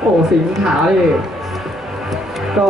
โอ้สิงห์ขาวนี่ก็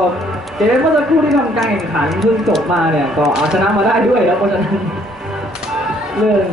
เกมเมื่อสักครู่ที่ทำการแข่งขันเพิ่งจบมาเนี่ย ก็เอาชนะมาได้ด้วยแล้วเพราะฉะนั้นเรื่อง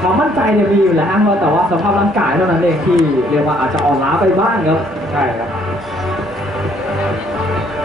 ความมั่นใจเนี่ยมีอยู่แล้วแต่ว่าสภาพร่างกายเท่านั้นเองที่เรียกว่าอาจจะอ่อนล้าไปบ้างครับใช่ครับ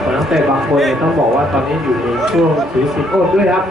ส่วนนักเตะบางคนเนี่ยต้องบอกว่าตอนนี้อยู่ในช่วงถือสินอดด้วยครับ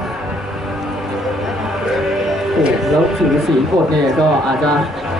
โอ้แล้วถือสีกดเนี่ยก็อาจจะ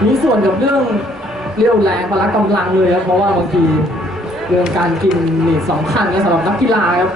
มีส่วนกับเรื่อง เรี่ยวแรงพละกำลังเลยครับเพราะว่าบางทีเรื่องการกินนี่สำคัญนะสำหรับนักกีฬาครับ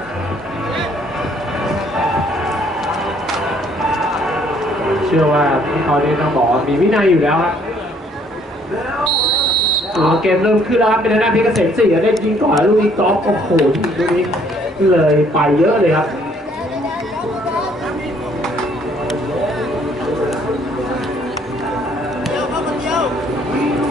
เชื่อว่าพี่เขานี่ต้องบอกมีวินัยอยู่แล้วครับเกมเริ่มขึ้นแล้วครับเป็นทางด้าเพชรเกษมสี่ได้ยิงก่อนลูกนี้กอล์ฟโอ้โหลูกนี้เลยไปเยอะเลยครับ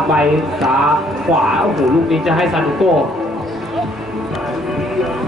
ข้าใบสาขวาโอ้โหลูกนี้จะให้ซานุโก้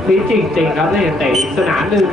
นี่จริงๆครับนี่เตะสนามหนึ่ง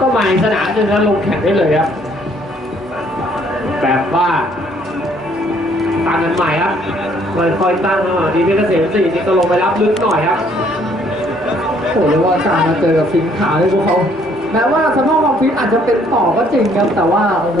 ก็มาอีกสนามหนึ่งแล้วลงแข่งได้เลยครับ แบบว่าตั้งกันใหม่ครับคอยๆตั้งกันมาดีเพชรเกษมสี่นี่ก็ลงไปรับลึกหน่อยครับโอ้เรียกว่าการมาเจอกับสิงขาวเนี่ยพวกเขาแม้ว่าสภาพความฟิตอาจจะเป็นต่อก็จริงครับแต่ว่าโอ้โห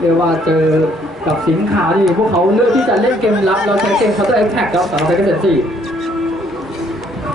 เรียกว่าเจอ กับสิงห์ขาวนี่พวกเขาเลือกที่จะเล่นเกมรับแล้วใช้เกมเขาตัวเองแท็กครับสำหรับเพชรเกษมสี่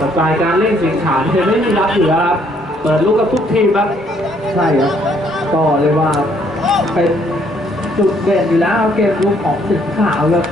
สไตล์การเล่นสิงขานเธอไม่มีรับอยู่แล้วครับเปิดลูกกับทุกทีมครับใช่ครับก็เรียว่าเป็นจุดเด่นอยู่แล้วเกมรุกของสิงห์ขาวครับ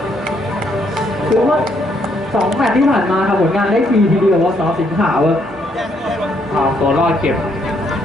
คือว่าสองแมตช์ที่ผ่านมาทำผลงานได้ฟรีทีเดียวว่าสำหรับสิงห์ขาวครับเอาตัวรอดเก็บ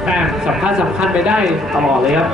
แต้มสำคัญสำคัญไปได้ตลอดเลยครับ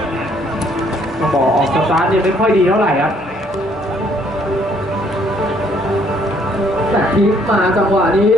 บอกออกสตาร์ทเนี่ยไม่ค่อยดีเท่าไหร่ครับแต่พลิกมาจังหวะนี้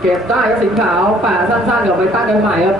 เก็บได้ครับสิงขาวแปะสั้นๆกับไปตั้งกันใหม่ครับ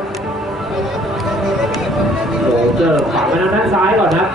โรเจอร์ปักไปทางด้านซ้ายก่อนนะ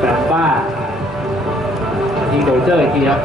แบบบ้ายิงโรเจอร์อีกทีครับ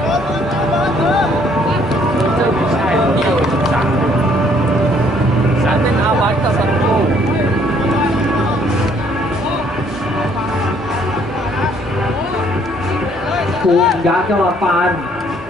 ถูยัดเข้ามาปาน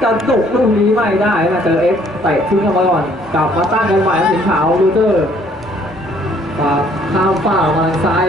กระตุกลูกนี้ไม่ได้นะเจอเอฟเตะทิ้งเข้ามาก่อนกลับมาตั้งกันใหม่สิงห์ขาวลูเตอร์ปาข้ามฝ้ามาซ้าย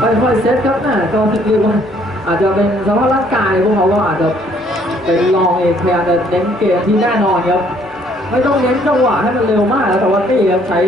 ค่อยๆเซตครับนะก็เรียกว่าอาจจะเป็นสภาพร่างกายพวกเขาก็อาจจะเป็นรองเองพยายามจะเน้นเกมที่แน่นอนครับไม่ต้องเน้นจังหวะให้มันเร็วมากแล้วแต่ว่านี่ครับใช้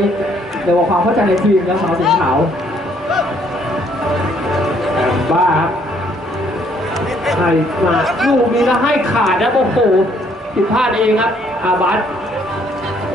เรียกว่าความเข้าใจในทีมครับสาวสิงห์ขาวบบบ้าครับ ให้มาลูกนี้แล้วให้ขาดนะโอ้โหผิดพลาดเองครับอาบัต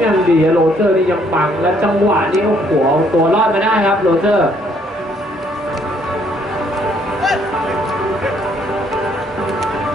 ยังดีโรเจอร์นี่ยังปังและจังหวะนี้โอ้โหเอาตัวรอดมาได้ครับโรเจอร์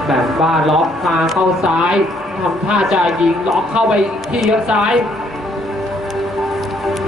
แบบบ้าล็อกพาเข้าซ้ายทำท่าจะยิงล็อกเข้าไปที่ยับซ้าย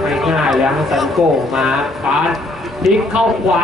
ไม่ง่ายแล้วซันโกมาปานพลิกเข้าขวา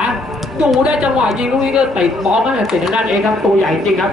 ดูได้จังหวะยิงลูกนี้ก็ติดบล็อกนะติดทางด้านเองครับตัวใหญ่จริงครับ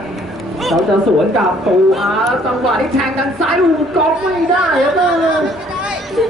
เราจะสวนกับตูอาจังหวะที่แทงกันซ้ายอูก๊อฟไม่ได้ครับเออ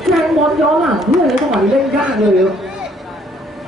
แทงบอลย้อนหลังเพื่อนเลยจังหวะนี้เล่นยากเลยครับ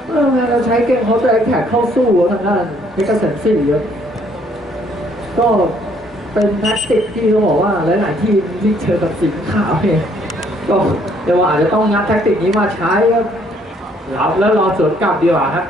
เออเราใช้เกมเขาแรงแท็กเข้าสู้ทางด้านเพชรเกษมสี่ครับก็เป็นแท็กติกที่เขาบอกว่าหลายๆทีมที่เจอกับสิงห์ขาวเนี่ยก็เดี๋ยวว่าอาจจะต้องงัดแท็กติกนี้มาใช้ครับรับแล้วรอสวนกลับดีกว่าครับ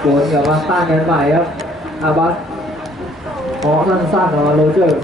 โดนกับมาต้านกันใหม่ครับอาบัสขอสั้นๆออกมาโรเจอร์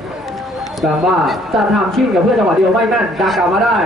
กาบ้าจะทำชิ่งกับเพื่อนจังหวะเดียวไม่แม่นดักกลับมาได้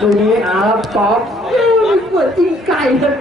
ดูนี้อารับกอล์ฟเอ้ยเหมือนยิงไก่เลย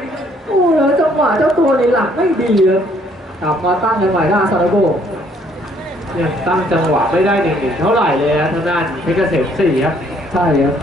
โอ้แล้วจังหวะเจ้าตัวในหลักไม่ดีครับกลับมาตั้งกันใหม่หน้ซาราโกเนี่ยตั้งจังหวะไม่ได้หนึ่งๆเท่าไหร่เลยนะทางด้านเพชรเกษมสี่ครับใช่ครับ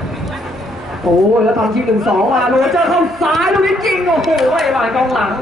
โอ้แล้วทำชิ่งหนึ่งสองมาโรเจอร์เข้าซ้ายลูกนี้จริงโอ้โหไอ้บายกองหลัง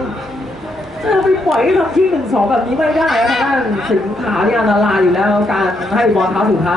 ไปปล่อยให้ทำที่หนึ่งสองแบบนี้ไม่ได้นะทางด้านสิงขาที่อันตรายอยู่แล้วการให้บอลเท้าสู่เท้า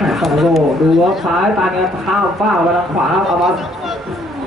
ครับสองโลดูว่าซ้ายตาเนี่ยข้ามฟ้าไปทางขวาครับอาวัส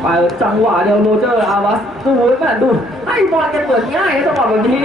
ไปจังหวะเดียวโรเจอร์อาวัสดูแม่ดูให้บอลกันเหมือนง่ายนะจังหวะแบบนี้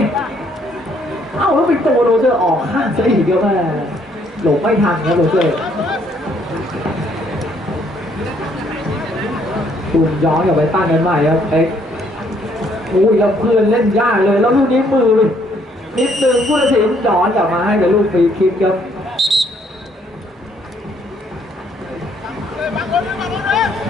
เอตัวโรเจอร์ออกข้างซะอีกเดียวแม่หลบไม่ทันครับโรเจอร์ ตุ่มย้อนกลับไปตั้งกันใหม่ครับเอ็กอุ้ยแล้วเพื่อนเล่นยากเลย แล้วลูกนี้มือนิดนึงผู้ตัดสินย้อนกลับมาให้กับลูกฟรีคิกครับ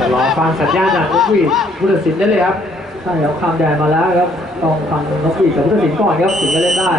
จะรอฟังสัญญาณจากนกหวีดผู้ตัดสินได้เลยครับใช่ครับคำแดนมาแล้วครับต้องฟังนกหวีดกับผู้ตัดสินก่อนครับถึงจะเล่นได้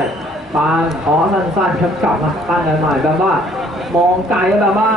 ปานขอสั้นๆครับกลับมาตั้งกันใหม่แบบว่า มองไกลแบบว่า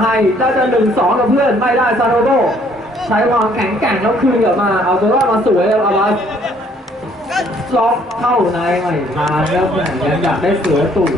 ให้ได้จะหนึ่งสองกับเพื่อนไม่ได้ซาโนโดใช้ความแข็งแกร่งแล้วคืนกลับมา เอาตัวรอดมาสวยครับอาบัสล็อกเข้าในไม่ทานครับแหมยังอยากได้เสือตู่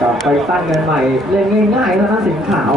กลับไปตั้งกันใหม่ เล่นง่ายๆแล้วนะสิงขาว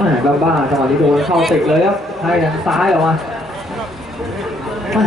แหม่บ้าๆจังหวะนี้โดนเข้าติดเลยครับให้ทางซ้ายออกมาแหม่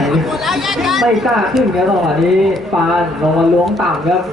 ไม่กล้าขึ้นครับจังหวะนี้ปานลงมาล้วงต่ำครับ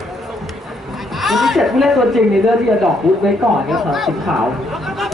วันที่เจ็ดผู้เล่นตัวจริงในเรื่องที่จะดอกวุฒไว้ก่อนครับสำหรับสิงห์ขาว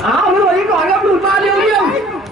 อ้าวหลุดนี้ก่อนครับหลุดมาเดียวเดียว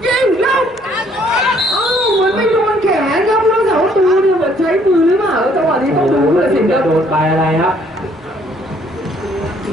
ยิงแล้วอ้าวเหมือนไม่โดนแขนครับแล้วเสาประตูเนี่ยเหมือนใช้มือหรือเปล่าจังหวะนี้ต้องดูเลยสิครับโดนไปอะไรครับ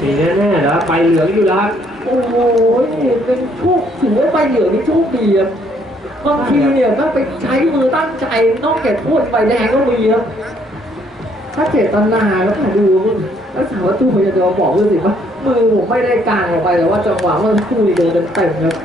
มีแน่ๆแล้วไปเหลืองอยู่แล้ว อ้โหเป็นโชคถือว่าใบเหลืองนี่โชคดีครับบางทีเนี่ยถ้าไปใช้มือตั้งใจนอกแก่โทษใบแดงก็มีครับถ้าเจตนาแล้วถ่ายดูแล้วสาวประตูพยายามจะมาบอกด้วยสิว่ามือผมไม่ได้กลางออกไปแต่ว่าจังหวะเมื่อสักครู่นี่โดนเต็มๆครับ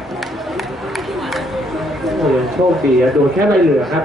โอ้ยโชคดีอะโดนแค่ใบเหลืองครับ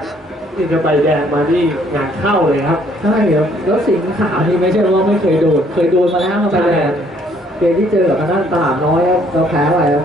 นี่จะใบแดงมานี่งานเข้าเลยครับ ใช่ครับแล้วสิงห์ขาวนี่ไม่ใช่ว่าไม่เคยโดน เคยโดนมาแล้วมาไปแดงเกมที่เจอกับทางด้านตลาดน้อยครับเราแพ้ไปครับ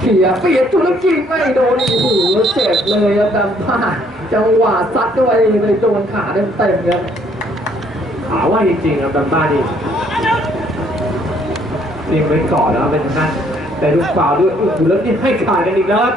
เขียเปียกธุรกิจไม่โดนโอ้โหเจ็บเลยครับดำผ้าจังหวะซัดด้วยเลยโดนขาเต็มเต็มๆครับขาว่าจริงๆครับดัมบ้านี่เตรียมไว้ก่อนแล้วเป็นทางด้านแต่ลูกเปล่าด้วยโอ้โหแล้วนี่ให้ขาดกันอีกแล้วครับ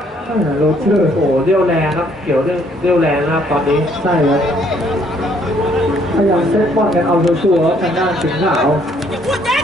โรเชอร์โอ้โหเรี่ยวแรงครับ เกี่ยวเรื่องเรี่ยวแรงนะครับตอนนี้ใช่ครับ พยายามเซตบอลกันเอาชัวร์ทางด้านสิงห์ขาว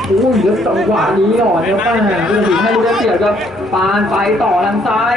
อุ้ยแล้วจังหวะนี้อ่อนเนี่ยป้าเรือถึงให้ลูกได้เสียบครับปานไปต่อทางซ้าย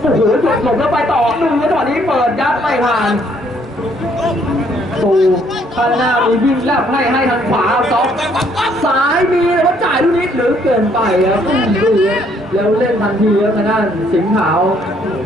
โอ้โหหลบหลบแล้วไปต่อหนึ่งแล้วตอนนี้เปิดยัดไม่ผ่านตูข้างหน้ามีวิ่งแลบให้ให้ทางขวาสองซ้ายมีแล้วจ่ายลูกนี้หรือเกินไปครับอืมดูแล้วเล่นทันทีครับทางด้านสิงห์ขาว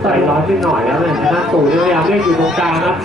ใส่ร้อนนิดหน่อยแล้วเนี่ยทางด้านตู่นี่พยายามเล่นอยู่ตรงกลางครับ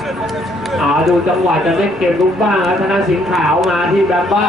อ่าดูจังหวะจะเล่นเกมลุกบ้างครับทางด้านสิงห์ขาวมาที่แบมบ้า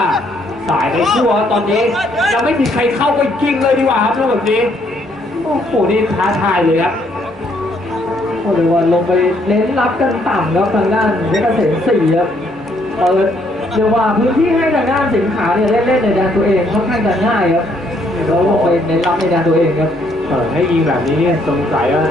สายในชั่วตอนนี้ ยังไม่มีใครเข้าไปยิงเลยดีกว่าครับเรื่องแบบนี้โอ้โหนี่ท้าทายเลยครับโอ้โหว่าลงไปเน้นรับกันต่ำครับทางด้านเพชรเกษมสี่ครับเปิดเรียกว่าพื้นที่ให้ทางด้านสิงห์ขาวเนี่ยเล่นเล่นในแดนตัวเองค่อนข้างจะง่ายครับแล้วลงไปเน้นรับในแดนตัวเองครับเปิดให้ยิงแบบนี้เนี่ยสงสัยว่า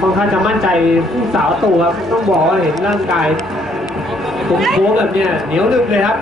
ค่อนข้างจะมั่นใจผู้สาวตูครับต้องบอกว่าเห็นร่างกายตรง โค้งแบบเนี้ยเหนียวนึบเลยครับ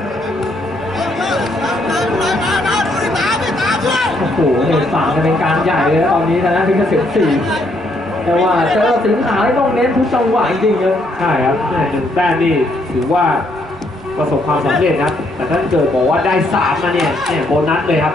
โอ้โหเนี่ยสามจะเป็นการใหญ่เลยนะตอนนี้ทางด้านเพชรเกษมสี่แต่ว่าเจอสิงห์ขาวนี่ต้องเน้นทุกจังหวะจริงๆครับใช่ครับแม่หนึ่งแต้มนี่ถือว่าประสบความสำเร็จครับ แต่ถ้าเกิดบอกว่าได้สามมาเนี่ยเนี่ยโบนัสเลยครับ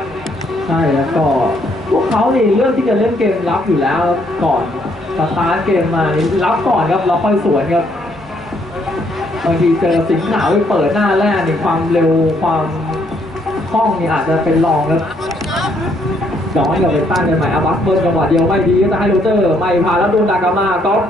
ใช่แล้วก็พวกเขานี่เรื่องที่จะเล่นเกมรับอยู่แล้วครับก่อนสตาร์ทเกมมานี่รับก่อนครับเราค่อยสวนครับ บางทีเจอสิงห์ขาวไปเปิดหน้าแรกนี่ความเร็วความคล่องนี่อาจจะเป็นรองครับย้อนกลับไปตั้งกันใหม่อาบัสเบิร์นจังหวะเดียวไม่ดีก็จะให้โรเจอร์ไม่ผ่านแล้วโดนดากามาก๊อฟ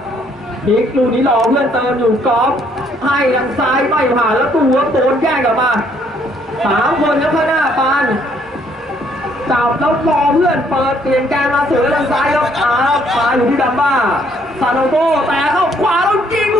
พิกลูกนี้รอเพื่อนเติมอยู่ก๊อฟให้ทางซ้ายไม่ผ่านแล้วตัวโดนแย่งกลับมาสามคนครับข้างหน้าปานจับแล้วรอเพื่อนเปิดเปลี่ยนแกนมาเสือทางซ้ายครับอ้าวมาอยู่ที่ดัมบ้าซานโตโตแต่เข้าขวาแล้วยิง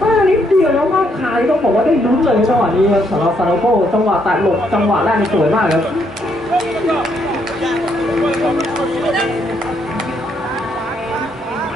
แค่นิดเดียวแล้วมากขายต้องบอกว่าได้ลุ้นเลยจังหวะนี้ครับสำหรับซาโตโต้จังหวะแตะหลบจังหวะแรกนี่สวยมากครับ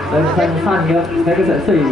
เป็นแทงสั้นครับในกระแสสี่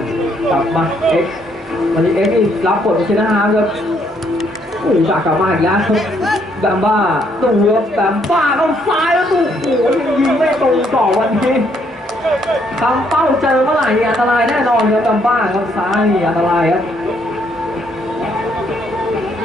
กลับมาเอ็กวันนี้เอ็กนี่รับบทเป็นเชนะฮาร์ครับโอ้ยจากกลับมาอีกแล้วครับแบมบ้าตู้ครับแบมบ้าเข้าซ้ายแล้วตู้โอ้ยยิงไม่ตรงต่อวันนี้ ทำเป้าเจอเมื่อไหร่นี่อันตรายแน่นอนครับกัมบ้าครับซ้ายนี่อันตรายครับ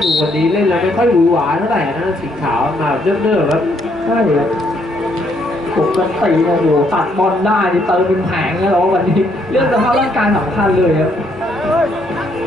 ดูวันนี้เล่นแล้วไม่ค่อยหวือหวาเท่าไหร่นะสีขาวมาเนิ่มๆครับใช่ครับปกติโอ้โหตัดบอลได้นี่เติมเป็นแผงแล้ววันนี้ เรื่องสภาพร่างกายสำคัญเลยครับ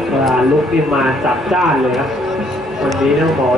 เวลาลุกนี่มาจับจ้านเลยครับวันนี้ต้องบอก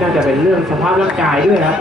น่าจะเป็นเรื่องสภาพร่างกายด้วยครับ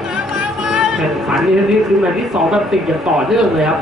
แข่งขันนี่นี่คือแมตช์ที่สองแบบติดอย่างต่อเนื่องเลยครับ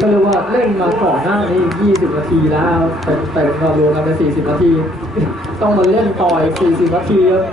ก็เรียกว่าเล่นมาก่อนหน้านี้20 นาทีแล้วเต็มเต็มๆก็รวมกันเป็น40 นาที ต้องมาเล่นต่ออีก40 นาทีครับ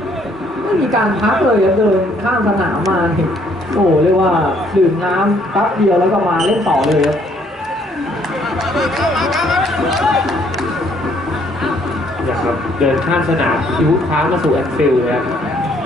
ไม่มีการพักเลยครับเดินข้ามสนามมานี่โอ้โหเรียกว่าดื่มน้ำแป๊บเดียวแล้วก็มาเล่นต่อเลยครับอย่างแบบเดินข้ามสนามคิวค้างมาสู่แอนฟิลด์เลยครับ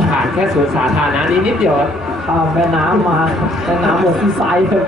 ผ่านแค่สวนสาธารณะนี้นิดเดียวครับข้ามแม่น้ำมาแม่น้ำหมดที่ไซด์ครับ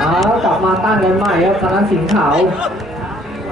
เอากลับมาตั้งกันใหม่ครับทางด้านสิงห์ขาว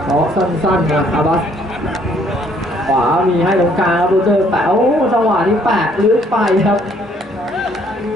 เพราะสั้นๆนะอาบัสขวามีให้ตรงกลางครับโรเจอร์แปะโอ้จังหวะนี้แปะลึกไปครับ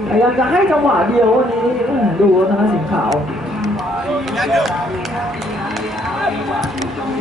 พยายามจะให้จังหวะเดียววันนี้ดูทางด้านสิงห์ขาว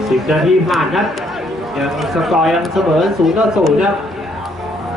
สิบนาทีผ่านครับยังสกอร์ยังเสมอศูนย์ต่อศูนย์ครับ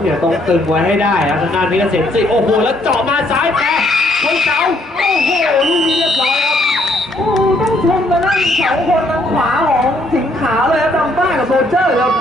เนี่ยต้องตึงไว้ให้ได้ครับทางด้านนี้เกษมสิโอ้โหแล้วเจาะมาซ้ายแปะ ชนเสาโอ้โหลูกนี้เรียบร้อยครับโอ้ต้องชมกันนั่นสองคนทางขวาของสิงห์ขาวเลยครับดัมบ้ากับโรเจอร์ครับ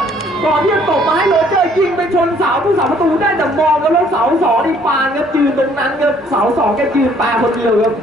ก่อนที่จะตบมาให้โรเจอร์ยิงไปชนเสาผู้สาประตูได้แต่มองกันแล้วเสาสองนี่ปานครับยืนตรงนั้นครับเสาสองแกยืนปาคนเดียวครับ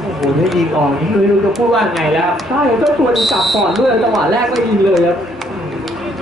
โอ้โหถ้ายิงออกนี่ไม่รู้จะพูดว่าไงแล้วใช่เจ้าตัวนี้กลับก่อนด้วยจังหวะแรกไม่ยิงเลยครับ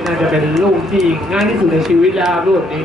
น่าจะเป็นลูกที่ง่ายที่สุดในชีวิตแล้วครับลูกนี้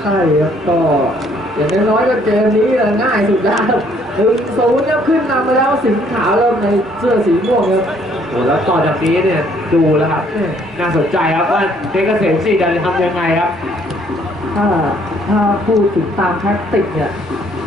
ใช่ครับก็ อย่างน้อยๆก็เกมนี้แหละง่ายสุดแล้วหนึ่งศูนย์ครับขึ้นนำไปแล้วสิงห์ขาวเริ่มในเสื้อสีม่วงครับโอ้แล้วต่อจากนี้เนี่ยดูแล้วครับน่าสนใจครับว่าเพชรเกษมสี่จะทำยังไงครับ ถ้าถ้าพูดถึงตามแท็กติกเนี่ย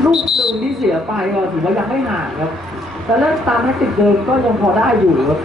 ลูกหนึ่งที่เสียไปก็ถือว่ายังไม่ห่างครับ แต่เล่นตามแท็กติกเดิมก็ยังพอได้อยู่ครับ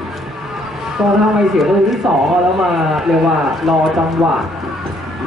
ก็ถ้าไม่เสียประตูที่สองแล้วมาเรียกว่ารอจังหวะ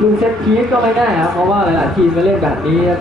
ลูกเซตพีซก็ไม่แน่ครับเพราะว่าหลายๆทีมมาเล่นแบบนี้ครับ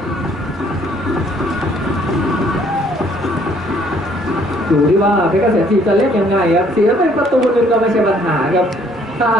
อยู่ที่ว่าเพชรเกษมศรีจะเล่นยังไงครับเสียเป็นประตูหนึ่งก็ไม่ใช่ปัญหาครับ ถ้า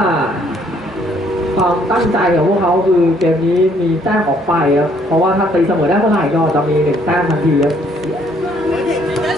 ความตั้งใจของพวกเขาคือเกมนี้มีแต้มออกไปครับเพราะว่าถ้าตีเสมอได้เมื่อไหร่ก็จะมีหนึ่งแต้มทันทีครับ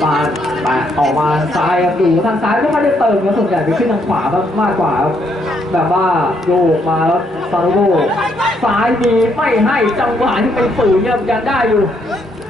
ปาดแปะออกมาซ้ายครับดูทางซ้ายไม่ค่อยได้เติมครับส่วนใหญ่ไปขึ้นทางขวามากกว่าครับ แบบว่าโยกมาแล้วซาโนโบซ้ายมีไม่ให้จังหวะที่ไปฝืนเนี่ยยังได้อยู่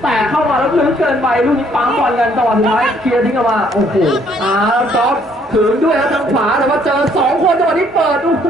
แต่เข้ามาแล้วลึกเกินไปลูกนี้ปั๊มบอลกันจังหวะสุดท้ายเคลียร์ทิ้งออกมาโอ้โหอ้าวจอร์ดถึงด้วยครับทางขวาแต่ว่าเจอสองคนจังหวะนี้เปิดโอ้โห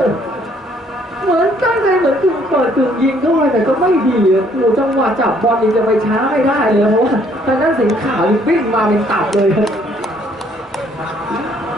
เหมือนตั้งใจเหมือนกึ่งเปิดกึ่งยิงเข้าไปแต่ก็ไม่ดีอะโอ้จังหวะจับบอลนี่จะไปช้าไม่ได้เลยเพราะว่าทางด้านสิงขาววิ่งมาเป็นตับเลยครับ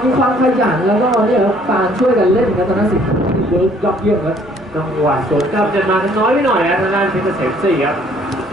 มีความขยันแล้วก็เนี่ยครับการช่วยกันเล่นครับทางด้านสิงห์ขาวนี่เวิร์กยอดเยี่ยมครับจังหวะสวนกลับจะมาน้อยไปหน่อยนะทางด้านเพชรเกษมสี่ครับ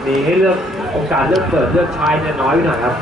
มีให้เลือกโอกาสเลือกเปิดเลือกใช้เนี่ยน้อยไปหน่อยครับ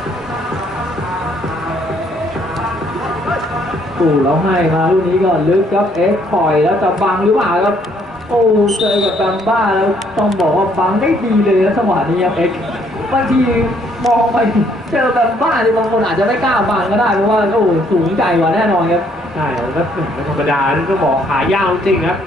โอ้แล้วให้มาลูกนี้ก่อนลึกครับเอ็กซ์ปล่อยแล้วจะบังหรือเปล่าครับ โอ้เจอกับแบมบ้าแล้วต้องบอกว่าบังได้ดีเลยนะจังหวะนี้ครับเอ็กซ์บางทีมองไปเจอแบมบ้าเนี่ยบางคนอาจจะไม่กล้าบังก็ได้เพราะว่าโอ้สูงใหญ่กว่าแน่นอนครับใช่แล้วก็เป็นธรรมดานี่ก็บอกขายาวจริงครับ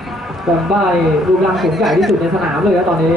แบมบ้านี่รูปร่างสูงใหญ่ที่สุดในสนามเลยครับตอนนี้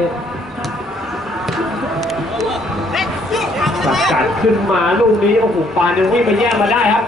สกัดขึ้นมาลูกนี้โอ้โหปานยังวิ่งไปแย่งมาได้ครับ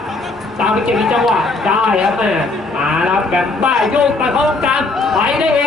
ตามไปเก็บอีกจังหวะได้ครับแม่มาแล้วแบบบ้าโยกไปเข้าตรงกลางไปได้เอ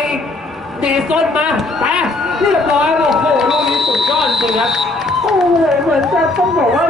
งอีก ตีส้นมาแปะเรียบร้อยโอ้โหลูกนี้สุดยอดจริงครับโอ้โหเหมือนจะต้องบอกว่า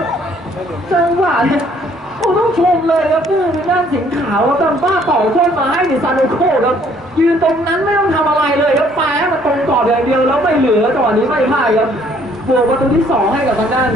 จังหวะเนี่ยโอ้ต้องชมเลยครับนี่ทางด้านสิงห์ขาวครับแบมบ้าต่อช่วยมาให้ในซานโนโคครับยืนตรงนั้นไม่ต้องทำอะไรเลยครับปลายมันตรงกรอบอย่างเดียวแล้วไม่เหลือจังหวะนี้ไม่พลาดครับบวกประตูที่สองให้กับทางด้าน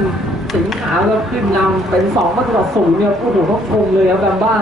สิงห์ขาวครับขึ้นนำเป็นสองประตูต่อศูนย์เนี่ยโอ้โหต้องชมเลยครับแบมบ้า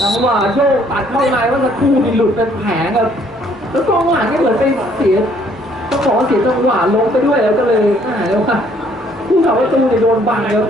จังหวะโยกตัดเข้าในเมื่อสักครู่นี่หลุดเป็นแผงครับ แล้วกองหลังก็เหมือนไปเสียต้องบอกว่าเสียจังหวะลงไปด้วยแล้วก็เลยอ่าเรียกว่าผู้ขับประตูเนี่ยโดนบังครับ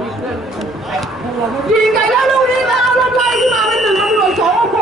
ยิงไกลแล้วลูกนี้แล้วรถไล่ขึ้นมาเป็นหนึ่งประตูต่อสองโอ้โห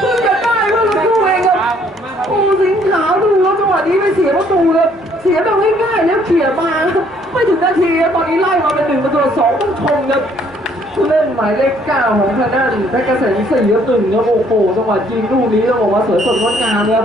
เพิ่งจะได้เมื่อสักครู่เองครับโอ้สิงห์ขาวดูแล้วจังหวะนี้ไปเสียประตูครับเสียแบบง่ายๆแล้วเขี่ยมาครับไม่ถึงนาทีครับตอนนี้ไล่มาเป็นหนึ่งประตูต่อสองต้องชมครับผู้เล่นหมายเลขเก้าของทางด้านแพ็กเกษตรสี่ครับหนึ่งครับโอ้โหจังหวะยิงลูกนี้ต้องบอกว่าสวยสดงดงามครับ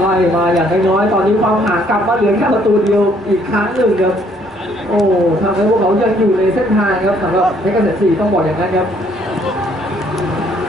ไล่มาอย่างน้อยๆตอนนี้ความห่างกลับมาเหลือแค่ประตูเดียวอีกครั้งหนึ่งครับ โอ้ทำให้พวกเขายังอยู่ในเส้นทางครับสำหรับแพ็กเกษตรสี่ต้องบอกอย่างนั้นครับ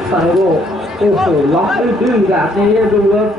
ซาโรโอ้โหล็อกดื้อแบบนี้ดูครับ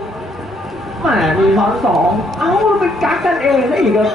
แหมมีพร้อมสองเอ้าไปกักกันเองซะอีกครับ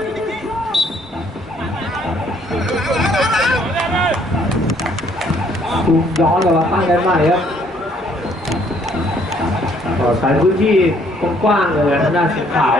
คุมย้อนกลับมาตั้งกันใหม่ครับ ใช้พื้นที่กว้างๆเลยนะทางด้านสีขาว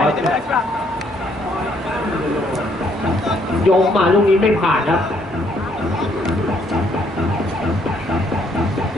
โยงมาลูกนี้ไม่ผ่านครับ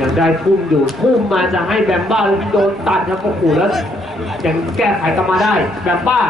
ยังได้ทุ่มอยู่ทุ่มมาจะให้แบมบ้าลูกโดนตัดครับโอ้โหแล้วยังแก้ไขกลับมาได้ แบมบ้า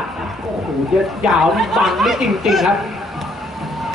โอ้โหเยอะยาวบังไม่จริงๆครับ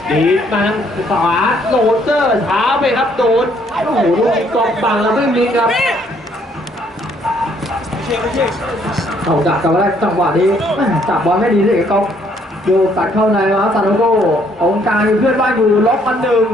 ดีมาทางขวาโรเจอร์ช้าไปครับโดนโอ้โหลูกนี้กองบังแล้วไม่มิงครับ เอาดักกลับมาได้จังหวะนี้จับบอลไม่ดีเลยก็โยกตัดเข้าในมาซานโกองกลางเพื่อนว่างอยู่ล็อกมันหนึ่ง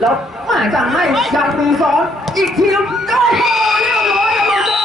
แล้วแม่จะให้ยังมีซ้อนอีกทีแล้วโอ้โหเรียบร้อยครับโรเจอ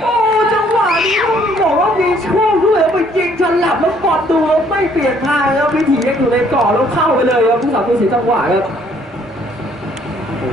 โอ้จังหวะนี้ต้องบอกว่ามีโชคด้วยไปยิงฉลับแล้วบอดูแล้วไม่เปลี่ยนทางแล้ววิถียังอยู่ในกรอบแล้วเข้าไปเลยครับผู้สาวตัวสีจังหวะครับ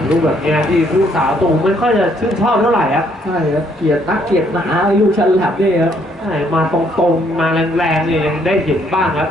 ลูกแบบเนี้ยที่ผู้สาวตูไม่ค่อยจะชื่นชอบเท่าไหร่ครับใช่ครับเกียรตินักเกียรติหนาไอ้ลูกฉลับนี่ครับใช่มาตรงๆมาแรงๆเนี่ยยังได้เห็นบ้างครับ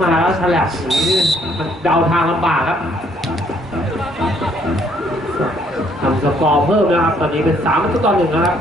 มาแล้วฉลับอย่างนี้มันเดาทางลำบากครับทำสกอร์เพิ่มนะครับ ตอนนี้เป็น3ประตูต่อหนึ่งนะครับ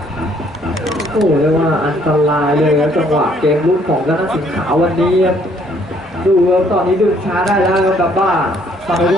โอ้เรียกว่าอันตรายเลยครับจังหวะเกมลุกของด้านสิงขาววันนี้ครับดูครับตอนนี้ดึงช้าได้แล้วครับดับบ้าซานโก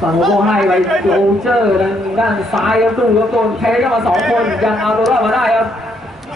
ซานโกให้ไปโรเจอร์ด้านด้านซ้ายครับดูครับโดนเทเข้ามาสองคนยังเอาตัวรอดมาได้ครับ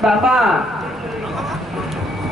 ดับบ้า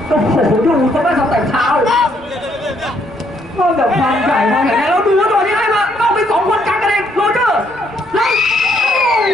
โอ้โหดูเขาไม่ทำแต่เท้านอกจากความใหญ่ความแข็งแรงแล้วดูว่าตัวนี้ให้มาต้องไปสองคนกันกันเองโรเจอร์แล้ว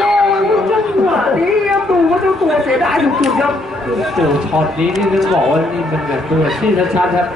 โอ้โหจังหวะนี้ครับดูว่าเจ้าตัวเสียดายสุดๆครับโอ้โหช็อตนี้นี่ต้องบอกว่านี่เป็นแบบตัวที่ชัดๆครับ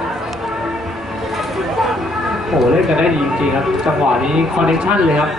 โอ้โหเล่นกันได้ดีจริงๆครับ จังหวะนี้คอนเนคชั่นเลยครับ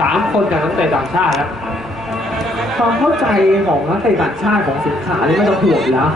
สามคนจากนักเตะต่างชาติครับความเข้าใจของนักเตะต่างชาติของสิงขานี่ไม่ต้องห่วงแล้ว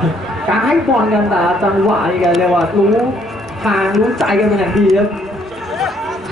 การให้บอลกันแต่จังหวะนี่กันเรียว่ารู้ทางรู้ใจกันเป็นอย่างดีครับ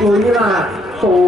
ลุยมาสู่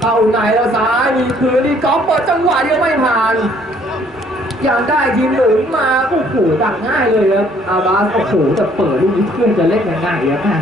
เข้าในแล้วซ้ายมีคืนนี่ก๊อฟเปิดจังหวะเดียวไม่ผ่านยากได้ทีมหนุนมาโอ้โหดักง่ายเลยครับอาบาสโอ้โหแต่เปิดลูกนี้เพื่อนจะเล่นง่ายๆครับแม่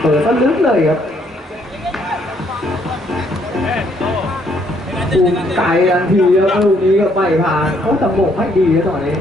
เปิดซะลึกเลยครับภูมิไกลทันทีครับลูกนี้ก็ไม่ผ่านเขาแต่โมกไม่ดีครับตอนนี้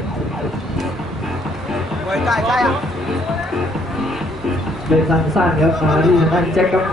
ใกล้ใกล้อะเล่นสั้นๆครับมาที่ทางด้านแจ็คครับ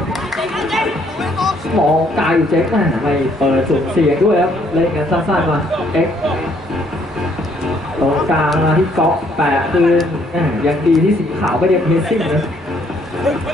มองไกลอยู่แจ็คน่ะไม่เปิดสุดเสียงด้วยครับเล่นกันสั้นๆมาเอ็กตรงกลางมาที่ก๊อฟแปะคืนอะยังดีที่สีขาวไม่ได้เพรสซิ่งนะ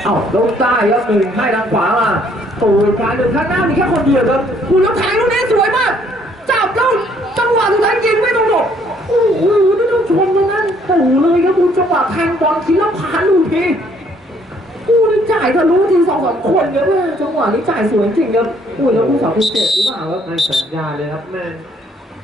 เอ้าลงใต้ครับหนึ่งให้ทางขวามาตูดขวาหนึ่งข้างหน้ามีแค่คนเดียวครับคุณแล้วแทงลูกนี้สวยมากจับแล้วจังหวะสุดท้ายยิงไม่ต้องหลบโอ้โหนี่ต้องชมตรงนั้นตู่เลยครับคุณจังหวะแทงบอลทีแล้วผ่านลูกทีกูนี่จ่ายทะลุทีสองสามคนครับแม่จังหวะนี้จ่ายสวยจริงครับอุ้ยแล้วผู้สาวคุณเจ็บหรือเปล่าครับไม่สัญญาณเลยครับแม่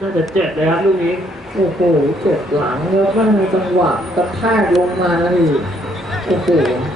น่าจะเจ็บเลยครับลูกนี้โอ้โหเจ็บหลังครับแม่จังหวะกระแทกลงมานี่ โอ้โห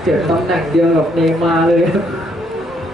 เจ็บตำแหน่งเดียวกับเนย์มาเลยครับ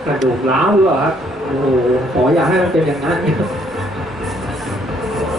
กระดูกร้าวหรือเปล่าครับโอ้โหขออย่าให้มันเป็นอย่างนั้น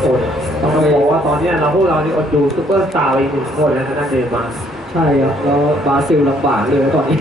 อ้ยต้องบอกว่าตอนนี้เราพวกเรานี่อดดูซุปเปอร์สตาร์ไปอีกหนึ่งคนแล้วนะนั่นเองมาใช่ครับแล้วบราซิลลำบากเลยตอนนี้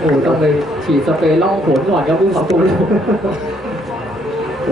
โอ้ต้องไปฉีดสเปรย์ล่องขนก่อนครับผู้สาวตัว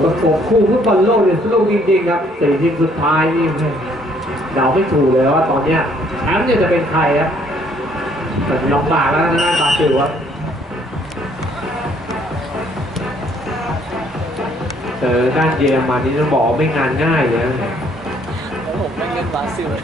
ประกบคู่ฟุตบอลโลกเนี่ยโลกจริงๆครับสี่ทีมสุดท้ายนี่เดาไม่ถูกเลยว่าตอนเนี้ยแชมป์เนี่ยจะเป็นใครครับ แต่ลำบากแล้วนะด้าบราซิลครับเจอด้านเยอรมันนี่ต้องบอกไม่งานง่ายเลยนะผมไม่เล่นบาซิลเลย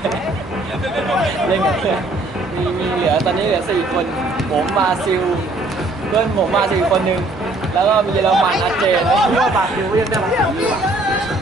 เล่นกับเพื่อนมีมีเหลือตอนนี้เหลือสี่คน ผมบาซิล เพื่อนผมมาสี่คนหนึ่ง แล้วก็มีเยอรมันอาเจนนะที่ว่าบาซิลยังได้มา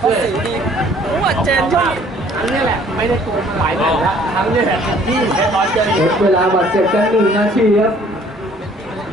ก็สีดีโอ้อาเจนช่วงอันนี้แหละไม่ได้ตัวมาหลายแมตช์แล้วทั้งนี้แหละที่แค่ร้อยเจอลดเวลาบาดเจ็บกันหนึ่งนาทีครับ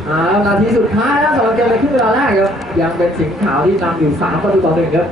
อ่านาทีสุดท้ายแล้วสำหรับเกมในครึ่งเวลาแรกครับยังเป็นสิงห์ขาวที่นำอยู่สามประตูต่อหนึ่งครับ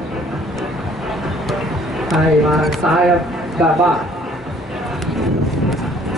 ให้มาทางซ้ายครับแบบว่า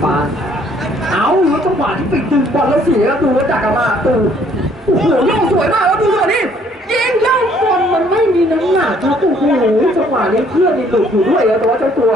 ปานเอาแล้วจังหวะที่ปิดตึงบอลแล้วเสียครับดูว่าจากกลับมาตูโอ้โหโยกสวยมากแล้วดูจังหวะนี้ยิงแล้วบอล มันไม่มีน้ำหนักครับโอ้โหจังหวะนี้เพื่อนนี่หลุดอยู่ด้วยครับแต่ว่าเจ้าตัว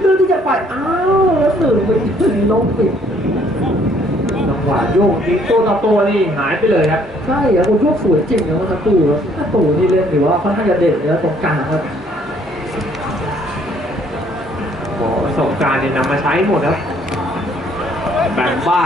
เลือกที่จะไปอ้าวแล้วหนึ่งไปถึงลงปิดจังหวะโยกนี้ตัวต่อตัวนี่หายไปเลยครับใช่ครับโอ้โหโยกสวยจริงนะมันตะตูครับตะตูนี่เล่นหรือว่าค่อนข้างจะเด่นเลยนะตรงกลางครับโอ้ประสบการณ์เนี่ยนำมาใช้หมดครับแบงบ้า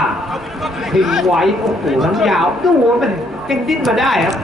ทิ้งไว้โอ้โหทั้งยาวดูว่ามันยังดิ้นมาได้ครับ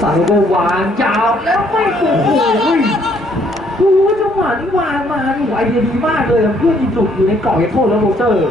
สารุโกวางยาวแล้วไม่โอ้โหดูว่าจังหวะนี้วางมานี่ไอเดียดีมากเลยครับเพื่อนอีจุกอยู่ในกรอบเขตโทษแล้วโรเจอร์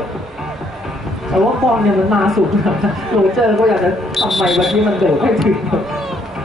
แต่ว่าบอลเนี่ยมันมาสูงนะโรเจอร์ก็อยากจะทำไมวันนี้มันโดดไม่ถึง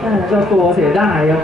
เออเจ้าตัวเสียดายครับ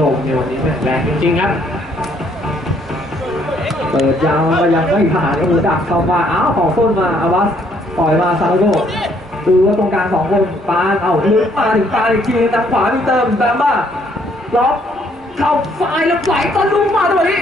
ลงในวันนี้แม่งแรงจริงๆครับเปิดยาวก็ยังไม่ผ่านโอ้โหดักเข้ามาอ้าวขอส้นมาอาวัส ปล่อยมาซาโกดูว่าตรงกลางสองคนปานเอาลึกมาถึงปานอีกทีทางขวามีเติมแบมบ้าล็อกเข้าซ้ายแล้วไหลตะลุมมาตัวนี้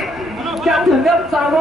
ยังถึงครับซาโก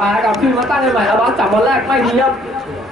ปากับคืนมาตั้งกันใหม่อาวัสจับบอลแรกไม่ดีครับ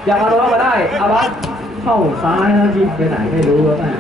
ยังมาโดนมาได้อาวัสเข้าซ้ายแล้วยิงไปไหนไม่รู้แล้วนะ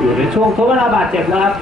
อยู่ในช่วงทดเวลาบาดเจ็บแล้วครับ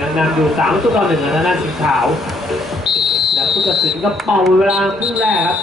ยังนำอยู่3ตัวต่อหนึ่งนะนั่นสีขาวแล้วผู้ตัดสินก็เป่าเวลาครึ่งแรกครับ